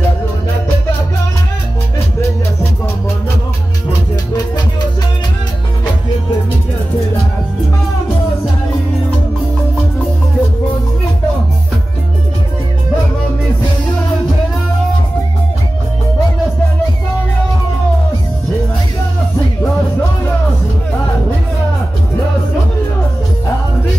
La luna te da calor, estrellas y como no.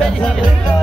恭喜！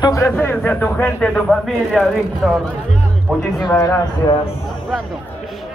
tu presencia, tu gente, tu familia, Víctor. Muchísimas gracias.